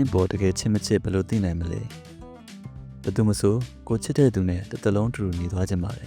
တင်းပေါ်တကယ်ချစ်မချစ်ဘယ်လိုသိနိုင်မလဲဘယ်သူမဆိုကိုချစ်တဲ့သူနဲ့တစ်သလုံးတူတူနေသွားကြမှာလေ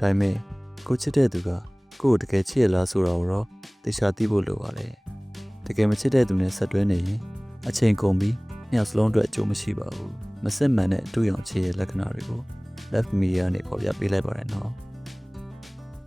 ဒါပေမဲ့ကိုချစ်တဲ့သူကကိုယ့်ကိုတကယ်ချစ်ရလားဆိုတာကိုတော့သိချာသိဖို့လိုပါတယ်တကယ်မချစ်တဲ့သူနဲ့ဆက်တွဲနေရင်အချိန်ကုန်ပြီးနှစ်ယောက်စလုံးအတွက်အကျိုးမရှိပါဘူးမစစ်မှန်တဲ့အတူရောင်ချစ်ရဲ့လက္ခဏာတွေကို left media နဲ့ပေါ်ပြပေးလိုက်ပါတယ်နော်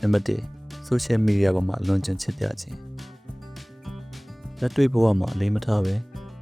နံပါတ်1 social media ပေါ်မှာအလွန်ကျင်ချစ်ပြခြင်းလက်တွေ့ဘဝမှာအလေးမထားပဲ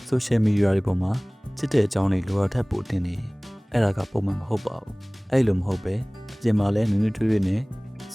social media တွေပေါ်မှာချစ်တဲ့အကြောင်းတွေလိုအပ်ထက်ပိုတင်နေရင်အဲ့ဒါကပုံမှန်မဟုတ်ပါဘူးအဲ့လိုမဟုတ်ပဲအပြင်မှာလည်းနွေးနွေးထွေးထွေးနဲ့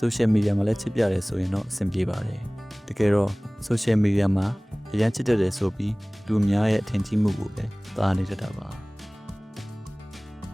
social media မှာလည်းချစ်ပြတယ်ဆိုရင်တော့အဆင်ပြေပါတယ်တကယ်တော့ social media မှာအရန်ချစ်တတ်တယ်ဆိုပြီးလူအများရဲ့အထင်ကြီးမှုကိုပဲသာနေတတ်တာပါ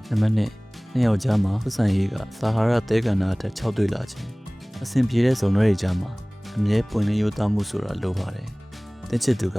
နံပါတ်1နှစ်ယောက်ကြားမှာဆက်ဆံရေးကစာဟာရတဲကန္နာအထက်6တွေ့လာခြင်းအဆင်ပြေတဲ့ဇုံတွေကြားမှာအမြဲပွင့်လင်းရိုးသားမှုဆိုတာလိုပါတယ်တင်ချစ်သူက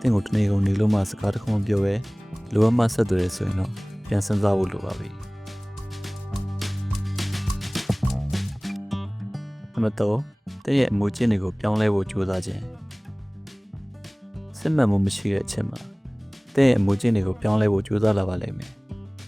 တင့်ကိုတနေကုန်နေလို့မှစကားတစ်ခုမပြောပဲလိုအပ်မှဆက်သွယ်ရဆိုရင်တော့ပြန်စဉ်းစားဖို့လိုပါပြီနံပါတ်3တင့်ရဲ့အမူကျင့်တွေကိုပြောင်းလဲဖို့ကြိုးစားခြင်းစစ်မှန်မှုမရှိတဲ့အချက်မှာတင့်ရဲ့အမူကျင့်တွေကိုပြောင်းလဲဖို့ကြိုးစားလာပါလိမ့်မယ်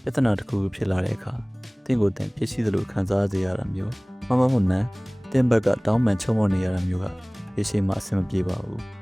ပြဿနာတစ်ခုခုဖြစ်လာတဲ့အခါတင့်ကိုတင်ဖြစ်ရှိသလိုခံစားစေရတာမျိုးမမမမှန်တင်ဘက်ကတောင်းပန်ချုံမနေရတာမျိုးကရေရှည်မှာအဆင်မပြေပါဘူး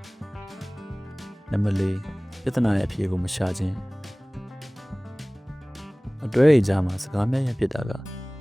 နံပါတ်4ပြဿနာရဲ့အဖြေကိုမရှာခြင်းအတွဲတွေကြားမှာစကားများရဖြစ်တာက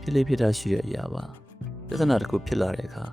ဖြစ်လေဖြစ်တာရှိတဲ့အရာပါပြဿနာတစ်ခုဖြစ်လာတဲ့အခါ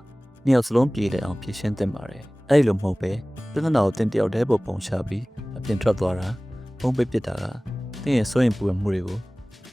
နှစ်ယောက်စလုံးပြေလည်အောင်ဖြေရှင်းသင့်ပါတယ်အဲ့လိုမဟုတ်ပဲပြဿနာကိုတင်တယောက်တည်းပေါ်ပုံချပြီးအပြင်ထွက်သွားတာပုံပိတ်ပစ်တာကတင်းရဲ့စိုးရင်ပူပန်မှုတွေကို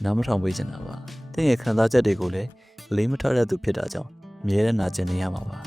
နားမထောင်ပေးချင်တာပါတင်းရဲ့ခံစားချက်တွေကိုလည်းအလေးမထားတဲ့သူဖြစ်တာကြောင့်အမြဲတမ်းနာကျင်နေရမှာပါ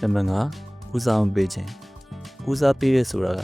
နံပါတ်5 ဦးစားမပေးခြင်းဦးစားပေးရဆိုတာက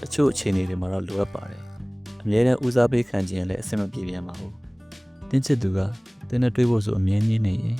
တချို့အခြေအနေတွေမှာတော့လိုအပ်ပါတယ်အမြဲတမ်းဦးစားပေးခံခြင်းလည်းအဆင်မပြေပြန်ပါဘူးတင်းချစ်သူကတင်းနဲ့တွေးဖို့ဆိုအမြဲနည်းနေရင်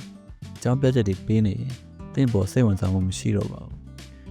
အကြောင်းပြချက်တွေပေးနေရင်တင်းပေါ်စိတ်ဝင်စားမှုမရှိတော့ပါဘူး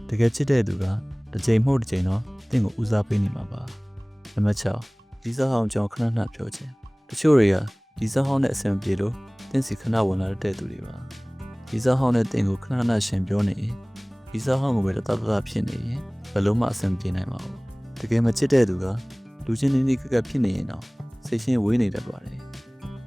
တကယ်ချစ်တဲ့သူကတစ်ချိန်မဟုတ်တစ်ချိန်တော့တင်းကိုဦးစားပေးနေမှာပါနံပါတ်6ဒီစားဟောင်းကြောင့်ခဏခဏပြောခြင်းတချို့တွေကဒီစားဟောင်းနဲ့အဆင်မပြေလို့တင်းစီခဏဝင်လာတဲ့သူတွေပါဒီစားဟောင်းနဲ့တင်းကိုခဏခဏရှင်ပြောနေရင် ဒီစားဟောင်းကိုပဲတတတဖြစ်နေရင်ဘယ်လို့မှအဆင်ပြေနိုင်မှာဘူးတကယ်မချစ်တဲ့သူကလူချင်းနေနေကကဖြစ်နေရင်တော့စိတ်ရှင်းဝေးနေတတ်ပါတယ်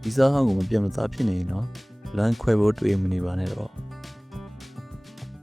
ဒီစားဟောင်းကိုမပြတ်မသားဖြစ်နေရင်တော့လမ်းခွဲဖို့တွေးမနေပါနဲ့တော့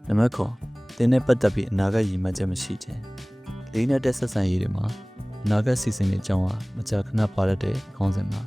နံပါတ်9တင်းနဲ့ပတ်သက်ပြီးအနာဂတ်ရည်မှန်းချက်မရှိခြင်းလေးနဲ့တဲ့ဆက်ဆံရေးတွေမှာအနာဂတ်စီစဉ်တွေအကြောင်းဟာမကြာခဏပါတတ်တဲ့ခေါင်းစဉ်မှာ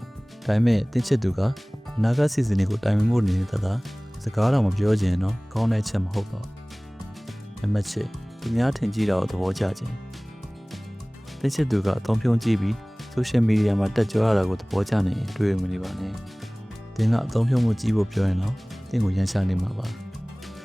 ဒါပေမဲ့တင်းချစ်သူကအနာဂတ်စီစဉ်တွေကိုတိုင်ပင်ဖို့နေနေတာသာစကားတော့မပြောချင်တော့ကောင်းတဲ့ချက်မဟုတ်ပါဘူး နံပါတ်7သူများထင်ကြည့်တာကိုသဘောကျခြင်းတင်းချစ်သူကအသုံးပြုံးကြည့်ပြီး social media မှာတက်ကြွရတာကိုသဘောကျနေရင်တွေ့မနေပါနဲ့တင်းကအသုံးပြုံးမှုကြီးဖို့ပြောရင်တော့တင်းကိုရန်ရှာနေမှာပါ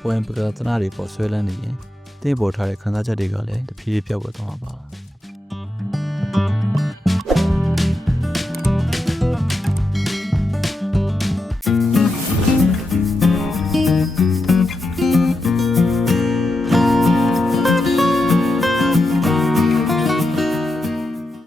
ပွဲပကသနာတွေပေါ်ဆွဲလန်းနေရင်တင်းပေါ်ထားတဲ့ခံစားချက်တွေကလည်းတဖြည်းဖြည်းပြောက်သွားမှာပါ